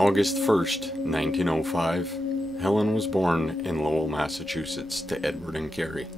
August 1st, 1905, Helen was born in Lowell, Massachusetts to Edward and Carrie.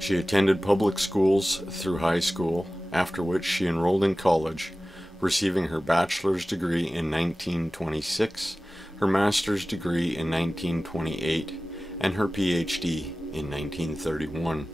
She attended public schools through high school, after which she enrolled in college, receiving her bachelor's degree in 1926, her master's degree in 1928, and her PhD in 1931.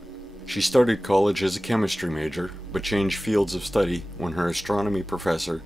She started college as a chemistry major, but changed fields of study when her astronomy professor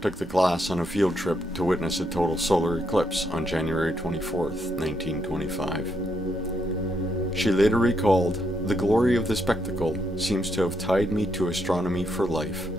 took the class on a field trip to witness a total solar eclipse on January 24, 1925. She later recalled, The glory of the spectacle seems to have tied me to astronomy for life,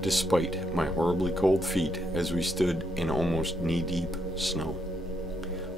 despite my horribly cold feet as we stood in almost knee-deep snow.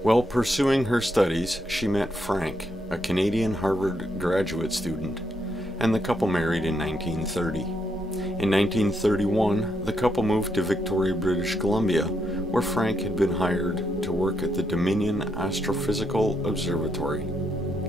While pursuing her studies, she met Frank, a Canadian Harvard graduate student, and the couple married in 1930. In 1931, the couple moved to Victoria, British Columbia, where Frank had been hired to work at the Dominion Astrophysical Observatory.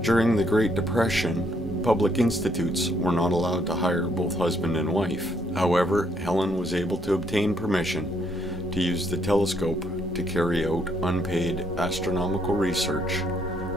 During the Great Depression, public institutes were not allowed to hire both husband and wife. However, Helen was able to obtain permission to use the telescope to carry out unpaid astronomical research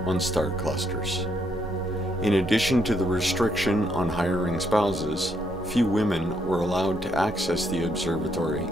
on star clusters. In addition to the restriction on hiring spouses, few women were allowed to access the observatory,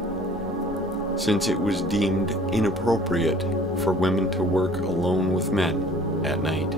since it was deemed inappropriate for women to work alone with men at night.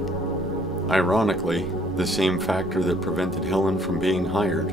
Ironically, the same factor that prevented Helen from being hired,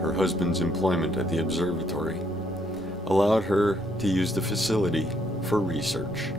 her husband's employment at the observatory, allowed her to use the facility for research.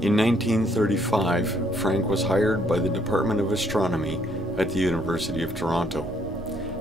In 1935, Frank was hired by the Department of Astronomy at the University of Toronto,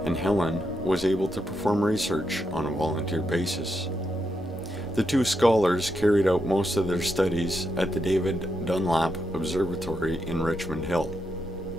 and Helen was able to perform research on a volunteer basis. The two scholars carried out most of their studies at the David Dunlap Observatory in Richmond Hill,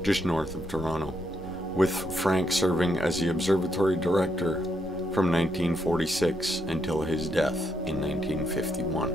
just north of Toronto, with Frank serving as the observatory director from 1946 until his death in 1951.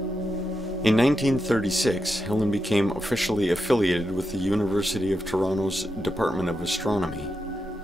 In 1936, Helen became officially affiliated with the University of Toronto's Department of Astronomy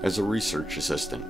as a research assistant.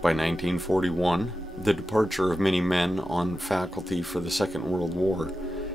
By 1941, the departure of many men on faculty for the Second World War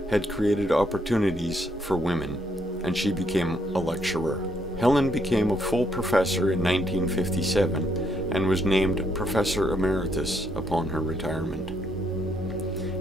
had created opportunities for women, and she became a lecturer. Helen became a full professor in 1957 and was named Professor Emeritus upon her retirement.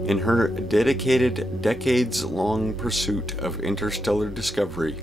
In her dedicated, decades long pursuit of interstellar discovery,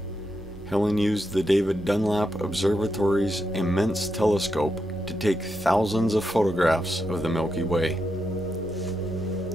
Helen used the David Dunlap Observatory's immense telescope to take thousands of photographs of the Milky Way.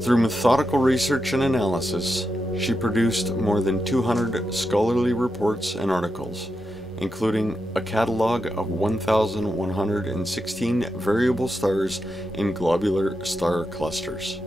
Through methodical research and analysis, she produced more than 200 scholarly reports and articles, including a catalog of 1,116 variable stars in globular star clusters.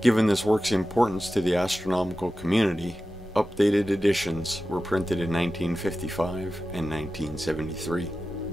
Given this work's importance to the astronomical community, updated editions were printed in 1955 and 1973.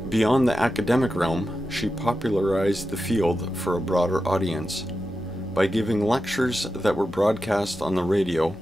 Beyond the academic realm, she popularized the field for a broader audience by giving lectures that were broadcast on the radio,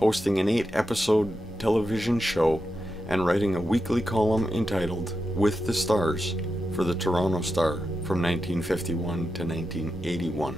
hosting an eight episode television show, and writing a weekly column entitled With the Stars for the Toronto Star from 1951 to 1981.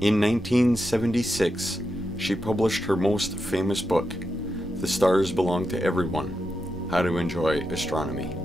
In 1976, she published her most famous book, The Stars Belong to Everyone How to Enjoy Astronomy.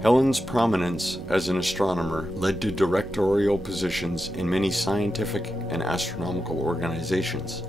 Helen's prominence as an astronomer led to directorial positions in many scientific and astronomical organizations.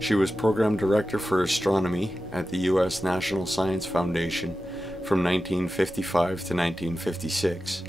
She was program director for astronomy at the U.S. National Science Foundation from 1955 to 1956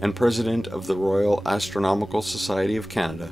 and president of the Royal Astronomical Society of Canada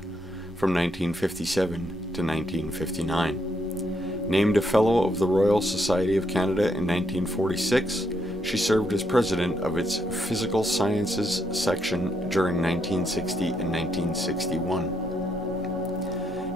from 1957 to 1959. Named a Fellow of the Royal Society of Canada in 1946, she served as president of its Physical Sciences section during 1960 and 1961.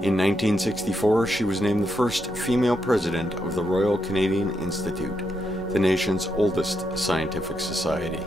In 1964, she was named the first female president of the Royal Canadian Institute, the nation's oldest scientific society.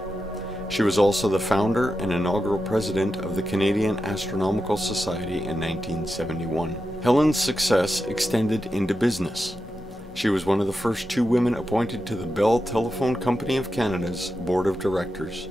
She was also the founder and inaugural president of the Canadian Astronomical Society in 1971. Helen's success extended into business. She was one of the first two women appointed to the Bell Telephone Company of Canada's Board of Directors,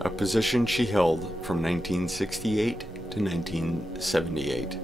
a position she held from 1968 to 1978.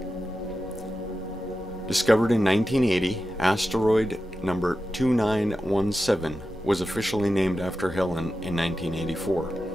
Discovered in 1980, asteroid number 2917 was officially named after Helen in 1984.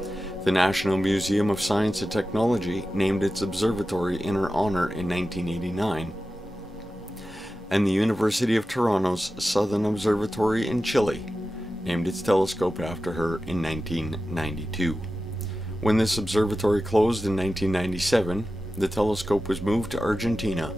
The National Museum of Science and Technology named its observatory in her honor in 1989, and the University of Toronto's Southern Observatory in Chile named its telescope after her in 1992. When this observatory closed in 1997, the telescope was moved to Argentina,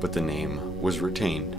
but the name was retained.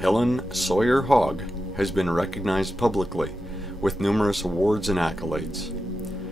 Helen Sawyer Hogg has been recognized publicly with numerous awards and accolades.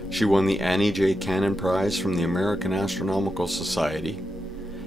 She won the Annie J. Cannon Prize from the American Astronomical Society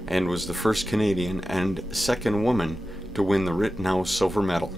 and was the first Canadian and second woman to win the Rittenhouse Silver Medal.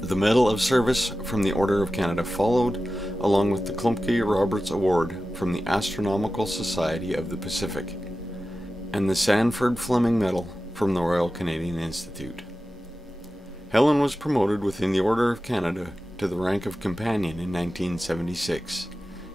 The Medal of Service from the Order of Canada followed, along with the Klumpke Roberts Award from the Astronomical Society of the Pacific, and the Sandford Fleming Medal from the Royal Canadian Institute. Helen was promoted within the Order of Canada to the rank of Companion in 1976.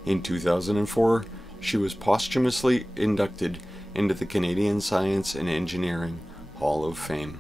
In 2004, she was posthumously inducted into the Canadian Science and Engineering Hall of Fame.